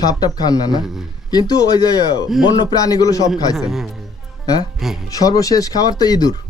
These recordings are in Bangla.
সাপ টাপ খান না না? কিন্তু ওই যে বন্য প্রাণীগুলো সব খাইছেন। হ্যাঁ। সর্বশেষ খাবার তো ইঁদুর।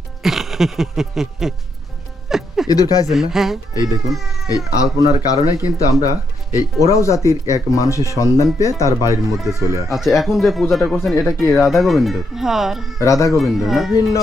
ইঁদুর খাইছেন না? হ্যাঁ। এই দেখুন এই আলপনার কারণে কিন্তু আমরা এই ওরাও জাতির এক মানুষের সন্ধান পেয়ে তার বাড়ির মধ্যে চলে আসে। আচ্ছা এখন যে পূজাটা করছেন এটা কি রাধা গোবিন্দ? হর রাধা গোবিন্দ না? বিভিন্ন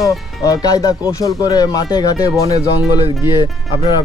কায়দা কৌশল করে মাঠে ঘাটে বনে জঙ্গলে গিয়ে আপনারা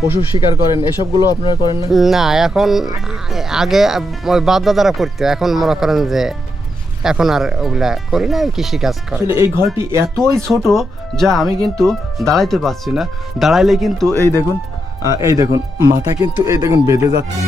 পশু শিকার করেন এসবগুলো আপনারা করেন না? না এখন আগে ওই বাপ দাদারা করতো এখন মনে করেন যে এখন আর ওগুলা করি না কৃষি কাজ করে। আসলে এই ঘরটি এতই ছোট যা আমি কিন্তু দাঁড়াইতে পারছি না। দাঁড়াইলে কিন্তু এই দেখুন এই দেখুন, মাথা কিন্তু এই দেখুন বেঁধে যাচ্ছে।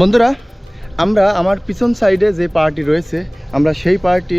বন্ধুরা, আমরা আমার পিছন সাইডে যে পার্টি রয়েছে, আমরা সেই পার্টি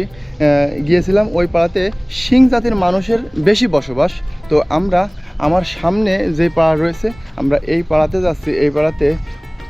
গিয়েছিলাম। ওই পাড়াতে সিং জাতির মানুষের বেশি বসবাস। তো আমরা আমার সামনে যে পাড়া রয়েছে, আমরা এই পাড়াতে যাচ্ছি। এই পাড়াতে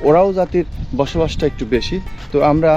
ওরাও জাতির বসবাসটা একটু বেশি। তো আমরা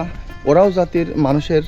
ওরাও জাতির মানুষের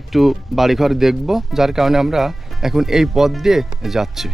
একটু বাড়িঘর দেখব, যার কারণে আমরা এখন এই পথ দিয়ে যাচ্ছি।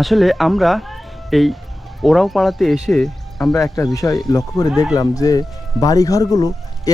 আসলে আমরা এই ওরাও পাড়াতে এসে আমরা একটা বিষয় লক্ষ্য করে দেখলাম যে বাড়িঘরগুলো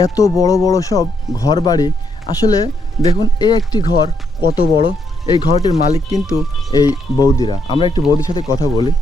এত বড় বড় সব ঘর বাড়ি আসলে দেখুন এই একটি ঘর কত বড়। এই ঘরটির মালিক কিন্তু এই বৌদিরা। আমরা একটু বৌদির সাথে কথা বলি।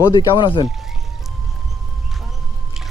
বৌদি, কেমন আছেন?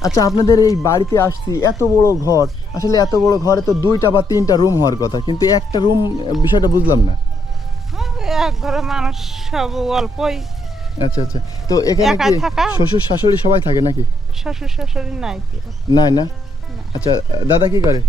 আচ্ছা আপনাদের এই বাড়িতে আসছি এত বড় ঘর। আসলে এত বড় ঘরে তো দুইটা বা তিনটা রুম হওয়ার কথা কিন্তু একটা রুম বিষয়টা বুঝলাম না। এক ঘরে মানুষ সব অল্পই। আচ্ছা আচ্ছা। তো এখানে কি শ্বশুর শাশুড়ি সবাই থাকে নাকি? শ্বশুর শাশুড়ি নাই নাই না? আচ্ছা দাদা কি করে?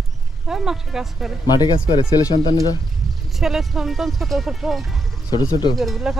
মাঠে কাজ করে। মাঠে কাজ করে ছেলে সন্তানেরা ছেলে সন্তান ছোট ছোট। ছোট ছোট?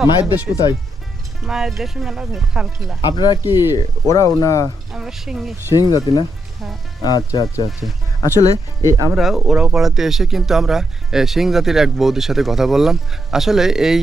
মায়ের দেশ কোথায়? মায়ের দেশে মেলা খাল খোলা। আপনারা কি ওরাও না আমরা সিংহি সিং জাতি না? হ্যাঁ। আচ্ছা আচ্ছা আচ্ছা। আসলে এই আমরা ওরাও পাড়াতে এসে কিন্তু আমরা সিং জাতির এক বৌদির সাথে কথা বললাম। আসলে এই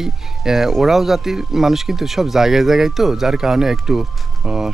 ওরাও জাতির মানুষ কিন্তু সব জায়গায় জায়গায় তো যার কারণে একটু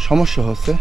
সমস্যা হচ্ছে।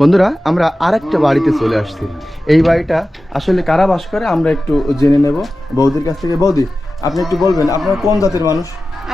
বন্ধুরা আমরা আরেকটা বাড়িতে চলে আসছি। এই বাড়িটা আসলে কারা বাস করে আমরা একটু জেনে নেব। বৌদির কাছ থেকে। বৌদি আপনি একটু বলবেন আপনারা কোন জাতির মানুষ?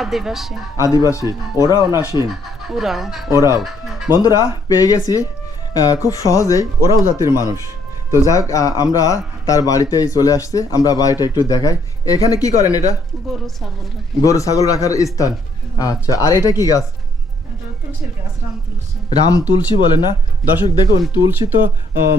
আদিবাসী। আদিবাসী। ওরাও না সিং উড়াও ওরাও। বন্ধুরা পেয়ে গেছি খুব সহজেই ওরাও জাতির মানুষ। তো যাক আমরা তার বাড়িতেই চলে আসছে। আমরা বাড়িটা একটু দেখাই। এখানে কি করেন এটা? গরু ছাগল গরু ছাগল রাখার স্থান। আচ্ছা আর এটা কি গাছ? রাম তুলসী বলে না? দর্শক দেখুন তুলসী তো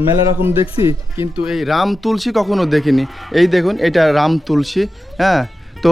মেলা রকম দেখছি কিন্তু এই রাম তুলসী কখনো দেখিনি। এই দেখুন এটা রাম তুলসী হ্যাঁ? তো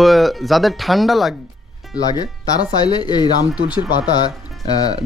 যাদের ঠান্ডা লাগ লাগে তারা চাইলে এই রাম তুলসীর পাতা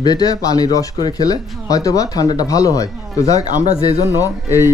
বেটে পানির রস করে খেলে হয়তোবা ঠান্ডাটা ভালো হয়। তো যাক আমরা যে জন্য এই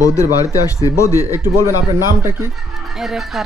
বৌদির বাড়িতে আসছি। বৌদি একটু বলবেন আপনার নামটা কি? রেখা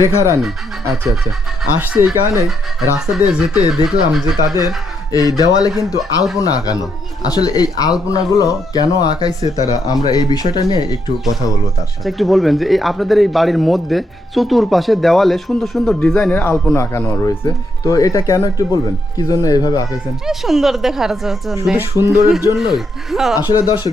রেখা রানী। আচ্ছা আচ্ছা। আসছে এই কারণে রাস্তা দিয়ে যেতে দেখলাম যে তাদের এই দেওয়ালে কিন্তু আলপনা আঁকানো। আসলে এই আলপনাগুলো কেন আঁকাইছে তারা আমরা এই বিষয়টা নিয়ে একটু কথা বলব তার সাথে। একটু বলবেন যে এই আপনাদের এই বাড়ির মধ্যে চতুর্পাশে দেওয়ালে সুন্দর সুন্দর ডিজাইনের আলপনা আঁকানো রয়েছে। তো এটা কেন একটু বলবেন? কি জন্য এইভাবে আঁকাইছেন? সুন্দর দেখার জন্য। শুধু সুন্দরের জন্যই? আসলে দর্শক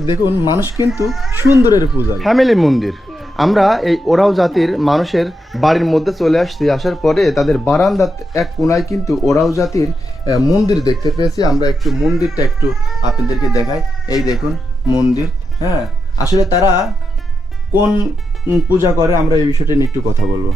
দেখুন মানুষ কিন্তু সুন্দরের পূজা ফ্যামিলি মন্দির। আমরা এই ওরাও জাতির মানুষের বাড়ির মধ্যে চলে আসছি, আসার পরে তাদের বারান্দার এক কোনায় কিন্তু ওরাও জাতির মন্দির দেখতে পেয়েছি। আমরা একটু মন্দিরটা একটু আপনাদেরকে দেখাই। এই দেখুন, মন্দির হ্যাঁ। আসলে তারা কোন পূজা করে, আমরা এই বিষয়টা নিয়ে একটু কথা বলব।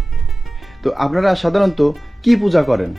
তো আপনারা সাধারণত কি পূজা করেন?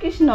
কৃষ্ণ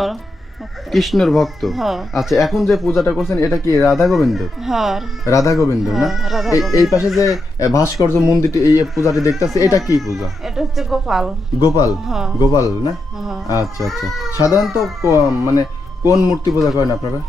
কৃষ্ণর ভক্ত। আচ্ছা এখন যে পূজাটা করছেন এটা কি রাধা গোবিন্দ? রাধা গোবিন্দ না? এই- পাশে যে ভাস্কর্য মন্দিরটি এই পূজাটি দেখতেছে এটা কি পূজা? এটা হচ্ছে গোপাল। গোপাল। গোপাল না? আচ্ছা আচ্ছা। সাধারণত মানে কোন মূর্তি পূজা করেন আপনারা?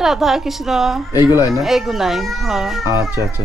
রাধা কৃষ্ণ। এইগুলাই না? এইগুলাই হ্যাঁ আচ্ছা আচ্ছা।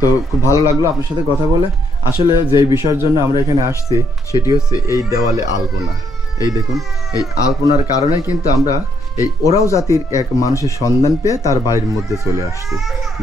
তো খুব ভালো লাগল আপনার সাথে কথা বলে। আসলে যে বিষয়ের জন্য আমরা এখানে আসছি সেটি হচ্ছে এই দেওয়ালে আলপনা। এই দেখুন, এই আলপনার কারণে কিন্তু আমরা এই ওরাও জাতির এক মানুষের সন্ধান পেয়ে তার বাড়ির মধ্যে চলে আসছি।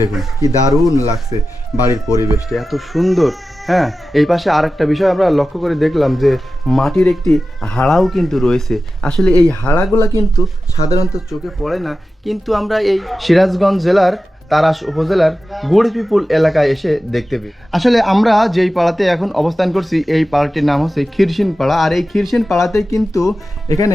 দেখুন, কি দারুণ লাগছে বাড়ির পরিবেশটা, এত সুন্দর। হ্যাঁ এই পাশে আর একটা বিষয় আমরা লক্ষ্য করে দেখলাম যে মাটির একটি হাড়াও কিন্তু রয়েছে। আসলে এই হাড়াগুলা কিন্তু সাধারণত চোখে পড়ে না, কিন্তু আমরা এই সিরাজগঞ্জ জেলার তারাস উপজেলার গুড়পিপুল এলাকায় এসে দেখতে পাই আসলে আমরা যেই পাড়াতে এখন অবস্থান করছি এই পাড়াটির নাম হচ্ছে খিরসিন পাড়া। আর এই খিরসিন পাড়াতে কিন্তু এখানে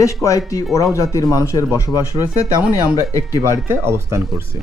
বেশ কয়েকটি ওরাও জাতির মানুষের বসবাস রয়েছে তেমনই আমরা একটি বাড়িতে অবস্থান করছি।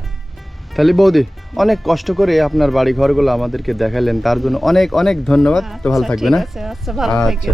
তাহলে বৌদি অনেক কষ্ট করে আপনার বাড়ি ঘরগুলো আমাদেরকে দেখালেন তার জন্য অনেক অনেক ধন্যবাদ। তো ভালো থাকবে না আচ্ছা, আছে, আচ্ছা আচ্ছা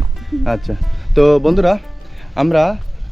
আচ্ছা। তো বন্ধুরা আমরা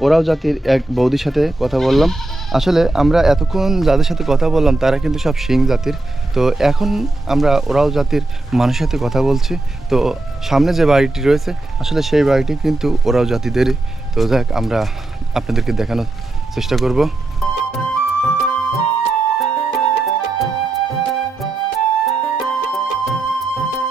ওরাও জাতির এক বৌদির সাথে কথা বললাম। আসলে আমরা এতক্ষণ যাদের সাথে কথা বললাম তারা কিন্তু সব সিং জাতির। তো এখন আমরা ওরাও জাতির মানুষের সাথে কথা বলছি। তো সামনে যে বাড়িটি রয়েছে আসলে সেই বাড়িটি কিন্তু ওরাও জাতিদেরই। তো যাক আমরা আপনাদেরকে দেখানোর চেষ্টা করব।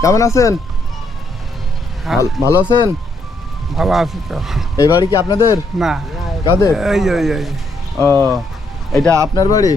কেমন আছেন? ভাল- ভালো আছেন? ভালো আছি তো। এই বাড়ি কি আপনাদের? না। কাদের? ওই যে, ওই যে, ওই যে। ও এটা আপনার বাড়ি?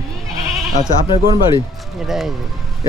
আচ্ছা আপনার কোন বাড়ি? এটা এই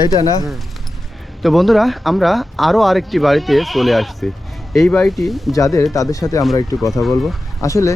এইটা না? তো বন্ধুরা আমরা আরও আরেকটি বাড়িতে চলে আসছি। এই বাড়িটি যাদের তাদের সাথে আমরা একটু কথা বলব। আসলে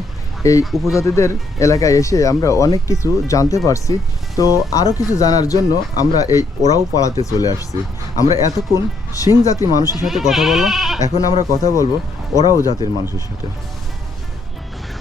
এই উপজাতিদের এলাকায় এসে আমরা অনেক কিছু জানতে পারছি। তো আরও কিছু জানার জন্য আমরা এই ওরাও পাড়াতে চলে আসছি। আমরা এতক্ষণ সিং জাতি মানুষের সাথে কথা বললাম এখন আমরা কথা বলব ওরাও জাতির মানুষের সাথে।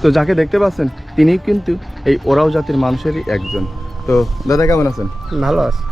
তো যাকে দেখতে পাচ্ছেন তিনি কিন্তু এই ওরাও জাতির মানুষেরই একজন। তো দাদা কেমন আছেন? ভালো আছে।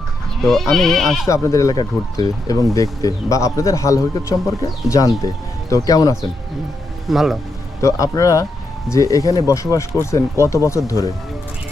তো আমি আসছি আপনাদের এলাকা ঘুরতে এবং দেখতে বা আপনাদের হাল হকিকত সম্পর্কে জানতে। তো কেমন আছেন? ভালো। তো আপনারা যে এখানে বসবাস করছেন কত বছর ধরে?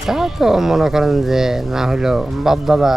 তা তো মনে করেন যে না হইলেও বাপ দাদা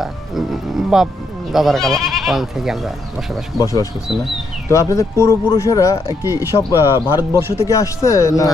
বাপ দাদার কাল কাল থেকে আমরা বসবাস বসবাস করছেন না? তো আপনাদের পূর্বপুরুষেরা কি সব ভারতবর্ষ থেকে আসছে না?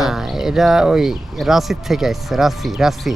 এটা ওই রাঁচির থেকে আসছে রাঁচি রাঁচি।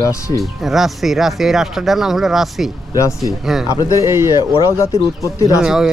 রাশি রাঁচি রাঁচি ওই রাষ্ট্রটার নাম হলো রাঁচি। রাশি হ্যাঁ। আপনাদের এই ওরাও জাতির উৎপত্তি হুম, রাশি ওই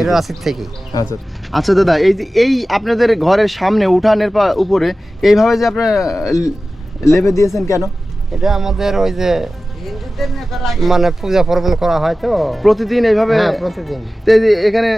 থেকে? আচ্ছা। আচ্ছা দাদা এই যে এই আপনাদের ঘরের সামনে উঠানের উপরে এইভাবে যে আপনারা লেপে দিয়েছেন কেন? এটা আমাদের ওই যে মানে পূজা পার্বণ করা হয় তো। প্রতিদিন এইভাবে? হ্যাঁ প্রতিদিন। এখানে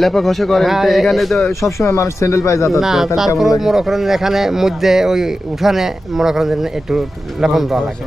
লেপা ঘষা করেন হ্যাঁ, এখানে তো সবসময় মানুষ স্যান্ডেল পায় যাতায়াত না তারপরে মনে করেন এখানে মধ্যে ওই উঠানে মনে করেন একটু লেপন দেওয়া লাগে।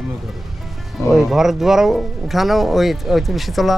ওই ঘরের দুয়ারও উঠানো ওই ওই তুলসী তলা।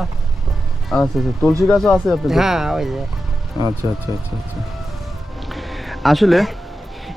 আচ্ছা আচ্ছা তুলসী গাছও আছে আপনাদের? হ্যাঁ ওই যে। আচ্ছা আচ্ছা আচ্ছা আচ্ছা। আসলে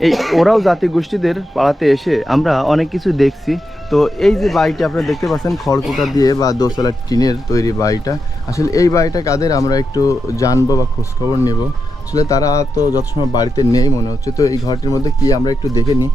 এই ওরাও জাতি গোষ্ঠীদের পাড়াতে এসে আমরা অনেক কিছু দেখছি। তো এই যে বাড়িটা আপনারা দেখতে পাচ্ছেন, খড়কুটা দিয়ে বা দোতলা টিনের তৈরি বাড়িটা। আসলে এই বাড়িটা কাদের আমরা একটু জানব বা খোঁজখবর নেব। আসলে তারা তো যত সময় বাড়িতে নেই মনে হচ্ছে। তো এই ঘরটির মধ্যে কি আমরা একটু দেখে নিই।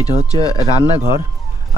এটা হচ্ছে রান্নাঘর।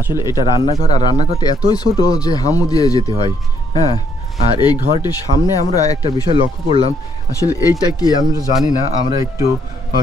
আসলে এটা রান্নাঘর, আর রান্নাঘরটা এতই ছোট যে হামু দিয়ে যেতে হয়। হ্যাঁ আর এই ঘরটির সামনে আমরা একটা বিষয় লক্ষ্য করলাম। আসলে এইটা কি আমি তো জানি না আমরা একটু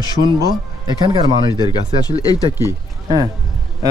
শুনব এখানকার মানুষদের কাছে। আসলে এইটা কি? হ্যাঁ।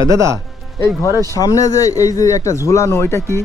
দাদা এই ঘরের সামনে যে এই যে একটা ঝুলানো ওইটা কি?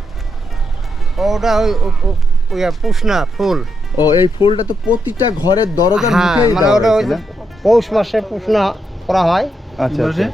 ওটা ওই ও- ও- ওই পুষনা ফুল। ও এই ফুলটা তো প্রতিটা ঘরের দরজার হ্যাঁ মুখেই মানে ওটা ওই রয়েছে যে না? পৌষ মাসে পুষনা করা হয়। আচ্ছা আচ্ছা।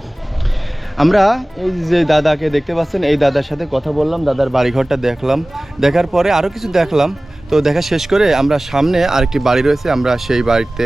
আমরা এই যে দাদাকে দেখতে পাচ্ছেন, এই দাদার সাথে কথা বললাম, দাদার বাড়িঘরটা দেখলাম। দেখার পরে আরও কিছু দেখলাম। তো দেখা শেষ করে আমরা সামনে আরেকটি বাড়ি রয়েছে, আমরা সেই বাড়িতে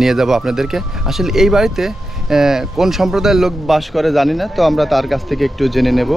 নিয়ে যাব আপনাদেরকে। আসলে এই বাড়িতে কোন সম্প্রদায়ের লোক বাস করে জানি না, তো আমরা তার কাছ থেকে একটু জেনে নেব।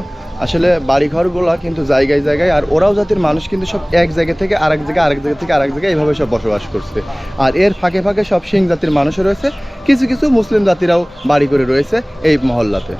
আসলে বাড়িঘরগুলো কিন্তু জায়গায় জায়গায়, আর ওরাও জাতির মানুষ কিন্তু সব এক জায়গা থেকে আরেক জায়গায়, আরেক জায়গা থেকে আরেক জায়গায় এইভাবে সব বসবাস করছে। আর এর ফাঁকে ফাঁকে সব সিং জাতির মানুষও রয়েছে, কিছু কিছু মুসলিম জাতিরাও বাড়ি করে রয়েছে এই মহল্লাতে।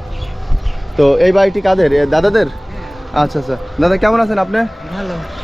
তো এই বাড়িটি কাদের? দাদাদের? আচ্ছা আচ্ছা। দাদা কেমন আছেন আপনি?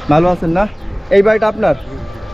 ভালো। আছেন না? এই বাড়িটা আপনার?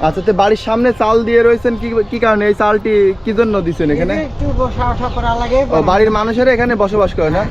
আচ্ছা তো বাড়ির সামনে চাল দিয়ে রয়েছেন কি কি কারণে? এই চালটি কি জন্য দিচ্ছেন এখানে? একটু বসা ওঠা করা লাগে ও বাড়ির মানুষেরা এখানে বসবাস করে না?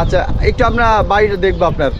আচ্ছা একটু আমরা বাড়িটা দেখব আপনার।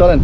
চলেন।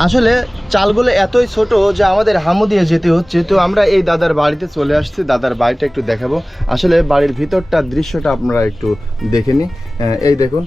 আসলে চালগুলো এতই ছোট যে আমাদের হামু দিয়ে যেতে হচ্ছে। তো আমরা এই দাদার বাড়িতে চলে আসছি। দাদার বাড়িটা একটু দেখাবো। আসলে বাড়ির ভিতরটা দৃশ্যটা আপনারা একটু দেখে আহ, এই দেখুন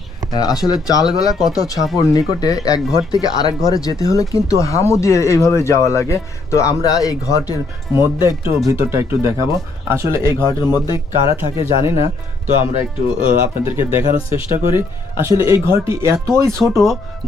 আসলে চালগোলা কত ছাপড় নিকটে এক ঘর থেকে আরেক ঘরে যেতে হলে কিন্তু হামু দিয়ে এইভাবে যাওয়া লাগে। তো আমরা এই ঘরটির মধ্যে একটু ভিতরটা একটু দেখাবো। আসলে এই ঘরটির মধ্যে কারা থাকে জানি না, তো আমরা একটু আপনাদেরকে দেখানোর চেষ্টা করি। আসলে এই ঘরটি এতই ছোট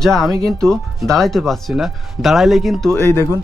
যা আমি কিন্তু দাঁড়াইতে পারছি না। দাঁড়াইলে কিন্তু এই দেখুন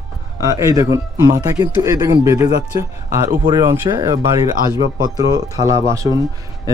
এই দেখুন, মাথা কিন্তু এই দেখুন বেঁধে যাচ্ছে। আর উপরের অংশে বাড়ির আসবাবপত্র, থালা, বাসন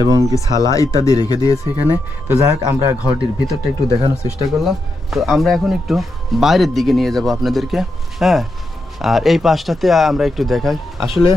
এবং কি থালা ইত্যাদি রেখে দিয়েছে এখানে। তো যাই হোক, আমরা ঘরটির ভিতরটা একটু দেখানোর চেষ্টা করলাম। তো আমরা এখন একটু বাইরের দিকে নিয়ে যাব আপনাদেরকে হ্যাঁ? আর এই পাশটাতে আমরা একটু দেখাই। আসলে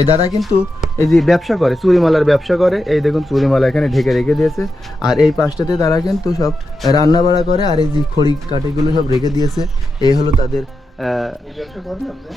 এই দাদা কিন্তু এই যে ব্যবসা করে চুরিমালার ব্যবসা করে, এই দেখুন চুরিমালা এখানে ঢেকে রেখে দিয়েছে। আর এই পাশটাতে তারা কিন্তু সব রান্না বাড়া করে, আর এই যে খড়ি কাঠিগুলো সব রেখে দিয়েছে। এই হলো তাদের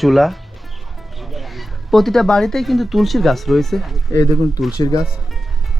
চুলা। প্রতিটা বাড়িতেই কিন্তু তুলসীর গাছ রয়েছে। এই দেখুন তুলসীর গাছ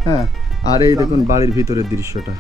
হ্যাঁ আর এই দেখুন বাড়ির ভিতরের দৃশ্যটা।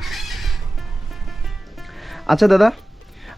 আচ্ছা দাদা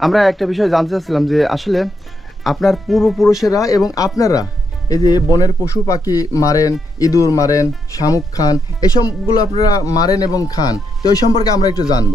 আমরা একটা বিষয় জানতে চাচ্ছিলাম যে আসলে আপনার পূর্বপুরুষেরা এবং আপনারা এই যে বনের পশু পাখি মারেন ইঁদুর মারেন শামুক খান এসবগুলো আপনারা মারেন এবং খান। তো এই সম্পর্কে আমরা একটু জানব।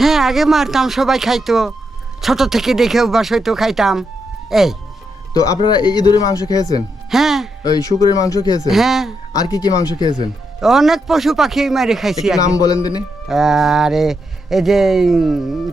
হ্যাঁ আগে মারতাম সবাই খাইতো। ছোট থেকে দেখে অভ্যাস হইতো খাইতাম। এই তো আপনারা এই ইঁদুরের মাংস খেয়েছেন? হ্যাঁ। ওই শুকুরের মাংস খেয়েছেন? হ্যাঁ। আর কি কি মাংস খেয়েছেন? অনেক পশু পাখি মারে খাইছি একটু। নাম বলেন দিনি আরে এই যে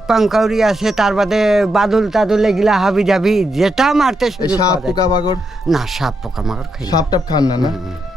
পাঙ্কাউরি আছে তার বাদে বাদুল টাদুল এগুলা হাবি যাবি যেটা মারতে এই সুযোগ সাপ পাওয়া যায়। পোকা বাগড় না সাপ পোকা মাকড় খাই সাপ টাপ খান না না?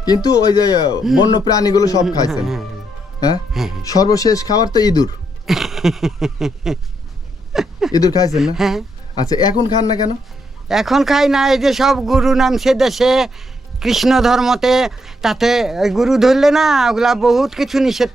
কিন্তু ওই যে বন্য প্রাণীগুলো সব খাইছেন। হ্যাঁ। সর্বশেষ খাবার তো ইঁদুর। ইঁদুর খাইছেন না? হ্যাঁ। আচ্ছা এখন খান না কেন? এখন খাই না এই যে সব গুরু নামছে দেশে কৃষ্ণ ধর্মতে তাতে গুরু ধরলে না ওগুলা বহুত কিছু নিষেধ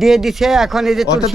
দিয়ে দিছে এখন এই যে অর্থাৎ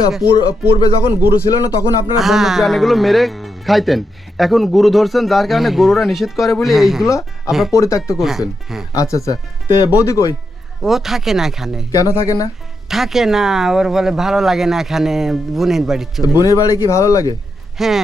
পূর্বে যখন গুরু ছিল না তখন আপনারা বন্য হ্যাঁ। প্রাণীগুলো মেরে খাইতেন। এখন গুরু ধরছেন যার কারণে গরুরা নিষেধ করে বলে এইগুলো আপনারা পরিত্যক্ত করছেন। হ্যাঁ। আচ্ছা আচ্ছা। তে বৌদি কই? ও থাকে না এখানে। কেন থাকে না? থাকে না ওর বলে ভালো লাগে না এখানে বোনের বাড়ি চলে। বোনের বাড়ি কি ভালো লাগে? হ্যাঁ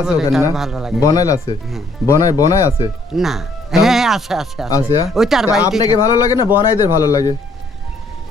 আছে ওখানে না? ভালো লাগে। আছে? হ্যাঁ। বনাই বনাই আছে? না। হ্যাঁ আছে আছে আছে। হ্যাঁ? ওই তার বাড়ি আপনাকে ভালো লাগে না বনাইদের ভালো লাগে?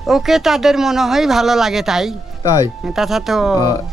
ওকে তাদের মনে হয় ভালো লাগে তাই। তাই? তাছা তো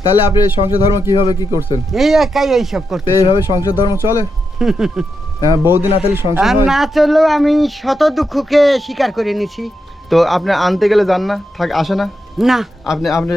তাহলে আপনি সংসার ধর্ম কীভাবে কি করছেন? এই একাই এইসব করতে এইভাবে সংসার ধর্ম চলে? হ্যাঁ বৌদি না তাহলে সংসার না চললেও আমি শত দুঃখকে স্বীকার করে নিছি তো আপনি আনতে গেলে যান না? থাক আসে না? না। আপনি আপনি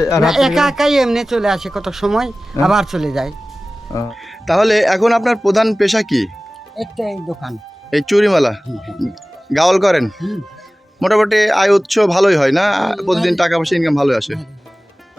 একা একাই এমনি চলে আসে কত সময়? হ্যাঁ। আবার চলে যায়। তাহলে এখন আপনার প্রধান পেশা কি? একটা এই দোকান। এই চুরিমালা? গাওয়াল করেন? মোটামুটি আয় উৎস ভালোই হয় না? প্রতিদিন টাকা পয়সা ইনকাম ভালোই আসে?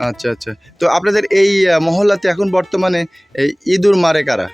আচ্ছা আচ্ছা। তো আপনাদের এই মহল্লাতে এখন বর্তমানে এই ইঁদুর মারে কারা?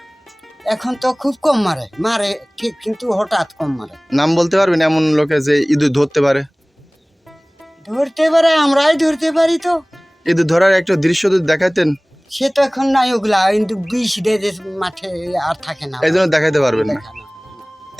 এখন তো খুব কম মারে। মারে ঠিক কিন্তু হঠাৎ কম মারে। নাম বলতে পারবেন এমন লোকে যে ইঁদুর ধরতে পারে? ধরতে পারে আমরাই ধরতে পারি তো। ইঁদুর ধরার একটা দৃশ্য তো দেখাতেন সে তো এখন নাই ওগুলা কিন্তু বিষ দিয়ে মাঠে আর থাকে না। এই জন্য দেখাতে পারবেন না।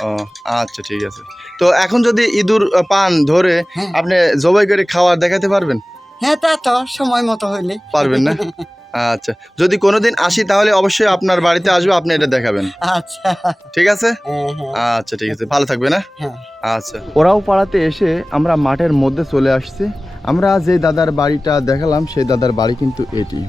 ও আচ্ছা ঠিক আছে। তো এখন যদি ইঁদুর পান ধরে হ্যাঁ। আপনি জবাই করে খাওয়ার দেখাতে পারবেন? হ্যাঁ তা তো সময় মতো হইলে। পারবেন না? আচ্ছা যদি কোনোদিন আসি তাহলে অবশ্যই আপনার বাড়িতে আসবে আপনি এটা দেখাবেন। আচ্ছা। ঠিক আছে? হ্যাঁ হ্যাঁ আচ্ছা ঠিক আছে ভালো থাকবে না হ্যাঁ। আচ্ছা। ওরাও পাড়াতে এসে আমরা মাঠের মধ্যে চলে আসছি। আমরা যে দাদার বাড়িটা দেখালাম সেই দাদার বাড়ি কিন্তু এটি।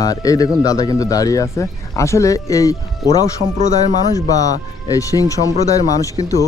আর এই দেখুন দাদা কিন্তু দাঁড়িয়ে আছে। আসলে এই ওরাও সম্প্রদায়ের মানুষ বা এই সিং সম্প্রদায়ের মানুষ কিন্তু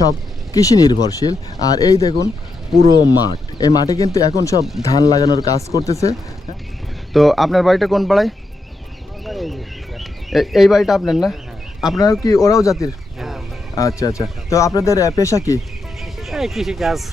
সব কৃষি নির্ভরশীল। আর এই দেখুন পুরো মাঠ। এই মাঠে কিন্তু এখন সব ধান লাগানোর কাজ করতেছে। তো আপনার বাড়িটা কোন পাড়ায়? এই বাড়িটা আপনার না? আপনারা কি ওরাও জাতির? আচ্ছা আচ্ছা। তো আপনাদের পেশা কি?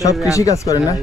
সব কৃষি কাজ করেন না?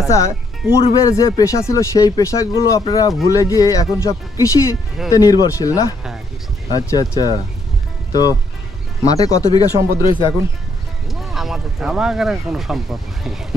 আচ্ছা পূর্বের যে পেশা ছিল সেই পেশাগুলো আপনারা ভুলে গিয়ে এখন সব কৃষিতে নির্ভরশীল না? হ্যাঁ আচ্ছা আচ্ছা। তো মাঠে কত বিঘা সম্পদ রয়েছে এখন? আমার কোনো সম্পদ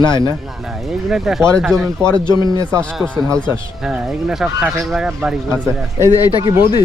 নাই। না? না। এইগুলো পরের জমি পরের জমি নিয়ে চাষ করছেন হাল চাষ? হ্যাঁ এইগুলো সব খাসের বাড়ি আচ্ছা। এই যে এইটা কি বৌদি?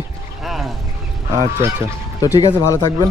আচ্ছা আচ্ছা। তো ঠিক আছে ভালো থাকবেন।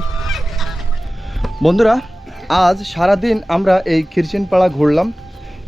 বন্ধুরা আজ সারাদিন আমরা এই খিরচিনপাড়া ঘুরলাম।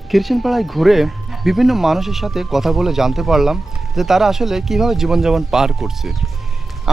খিরচিনপাড়ায় ঘুরে বিভিন্ন মানুষের সাথে কথা বলে জানতে পারলাম যে তারা আসলে কীভাবে জীবনযাপন পার করছে।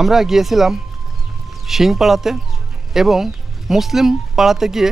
আমরা গিয়েছিলাম সিংপাড়াতে এবং মুসলিম পাড়াতে গিয়ে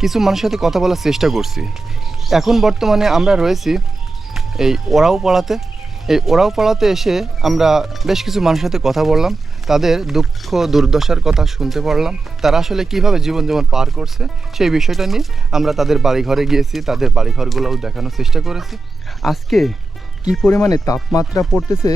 কিছু মানুষের সাথে কথা বলার চেষ্টা করছি। এখন বর্তমানে আমরা রয়েছি এই ওরাও পাড়াতে। এই ওরাও পাড়াতে এসে আমরা বেশ কিছু মানুষের সাথে কথা বললাম। তাদের দুঃখ, দুর্দশার কথা শুনতে পারলাম। তারা আসলে কীভাবে জীবনযাপন পার করছে সেই বিষয়টা নিয়ে আমরা তাদের বাড়িঘরে গিয়েছি, তাদের বাড়িঘরগুলোও দেখানোর চেষ্টা করেছি। আজকে কি পরিমাণে তাপমাত্রা পড়তেছে,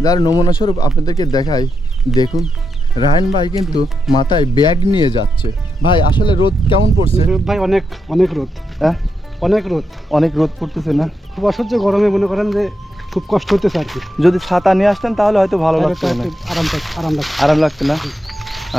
যার নমুনা স্বরূপ আপনাদেরকে দেখাই। দেখুন। রায়ন ভাই কিন্তু মাথায় ব্যাগ নিয়ে যাচ্ছে। ভাই আসলে রোদ কেমন পড়ছে? রোদ ভাই অনেক অনেক রোদ। হ্যাঁ? অনেক রোদ। অনেক রোদ পড়তেছে না? খুব অসহ্য গরমে মনে করেন যে খুব কষ্ট হতেছে আর কি। যদি ছাতা নিয়ে আসতেন তাহলে হয়তো ভালো লাগতো আরাম আরাম লাগছে আরাম লাগছে না?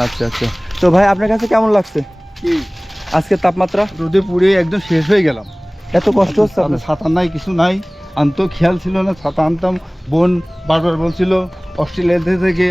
আচ্ছা আচ্ছা। তো ভাই আপনার কাছে কেমন লাগছে? আজকে তাপমাত্রা? রোদে পুড়ে একদম শেষ হয়ে গেলাম। এত কষ্ট হচ্ছে আপনার? ছাতা নাই কিছু নাই। আনতো খেয়াল ছিল না ছাতা আনতাম। বোন বারবার বলছিল অস্ট্রেলিয়া থেকে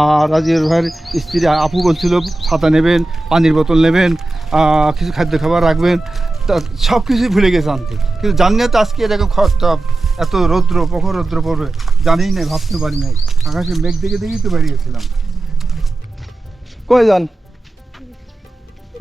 আর রাজিয়ার ভাইয়ের স্ত্রী আপু বলছিল ছাতা নেবেন পানির বোতল নেবেন কিছু খাদ্য খাবার রাখবেন। তা সব কিছুই ভুলে গেছে আনতে কিন্তু জানি না তো আজকে এরকম খরতাপ এত রৌদ্র প্রখর রৌদ্র পড়বে। জানি না ভাবতে পারি নাই। আকাশে মেঘ দেখে দেখেই তো বেরিয়ে গেছিলাম কই যান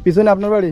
পিছনে আপনার বাড়ি?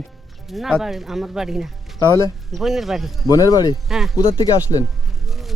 না। বাড়ি আমার বাড়ি না। তাহলে? বোনের বাড়ি। বোনের বাড়ি? হ্যাঁ। কোথার থেকে আসলেন?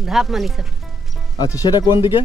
ধাপ মানিস আচ্ছা সেটা কোন দিকে?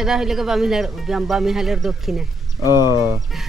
সেটা হইলে বামিহালের বামিহালের দক্ষিণে। ও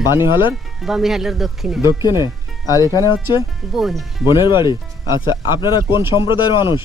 বাণী হলের বামিহালের দক্ষিণে। দক্ষিণে? আর এখানে হচ্ছে? বোন। বোনের বাড়ি। আচ্ছা আপনারা কোন সম্প্রদায়ের মানুষ?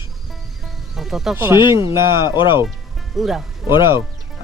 সিং না ওরাও? ওরাও।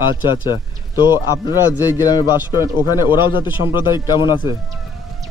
আচ্ছা আচ্ছা। তো আপনারা যে গ্রামে বাস করেন ওখানে ওরাও জাতির সম্প্রদায় কেমন আছে?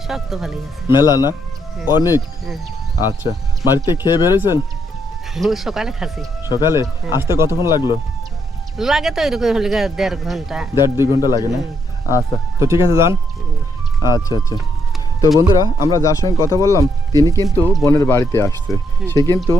সব ভালোই আছে। মেলা না? অনেক? হ্যাঁ। আচ্ছা। বাড়িতে খেয়ে বেরোয়েছেন সকালে খাসি। সকালে? আসতে কতক্ষণ লাগল? লাগে তো এরকম হলে দেড় ঘণ্টা। দেড় দুই ঘণ্টা লাগে না? আচ্ছা তো ঠিক আছে যান। আচ্ছা আচ্ছা। তো বন্ধুরা আমরা যার সঙ্গে কথা বললাম তিনি কিন্তু বোনের বাড়িতে আসছে। সে কিন্তু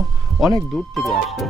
অনেক দূর থেকে আসলো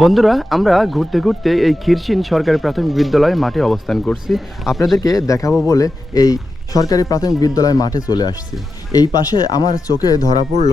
বন্ধুরা আমরা ঘুরতে ঘুরতে এই খিরসিন সরকারি প্রাথমিক বিদ্যালয় মাঠে অবস্থান করছি। আপনাদেরকে দেখাবো বলে এই সরকারি প্রাথমিক বিদ্যালয় মাঠে চলে আসছি। এই পাশে আমার চোখে ধরা পড়ল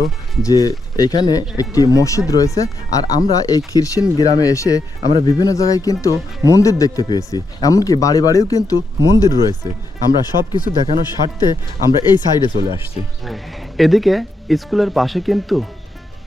যে এখানে একটি মসজিদ রয়েছে আর আমরা এই খিরসিন গ্রামে এসে আমরা বিভিন্ন জায়গায় কিন্তু মন্দির দেখতে পেয়েছি। এমনকি বাড়ি বাড়িও কিন্তু মন্দির রয়েছে। আমরা সব কিছু দেখানোর স্বার্থে আমরা এই সাইডে চলে আসছি। এদিকে স্কুলের পাশে কিন্তু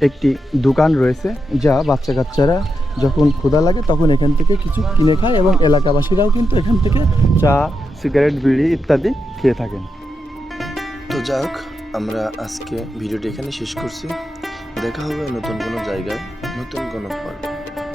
একটি দোকান রয়েছে যা বাচ্চা কাচ্চারা যখন ক্ষুধা লাগে তখন এখান থেকে কিছু কিনে খায় এবং এলাকাবাসীরাও কিন্তু এখান থেকে চা, সিগারেট, বিড়ি ইত্যাদি খেয়ে থাকেন। তো যাক আমরা আজকে ভিডিওটি এখানে শেষ করছি। দেখা হবে নতুন কোনো জায়গায়, নতুন কোনো ফল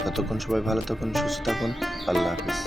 ততক্ষণ সবাই ভালো থাকুন, সুস্থ থাকুন। আল্লাহ হাফিজ।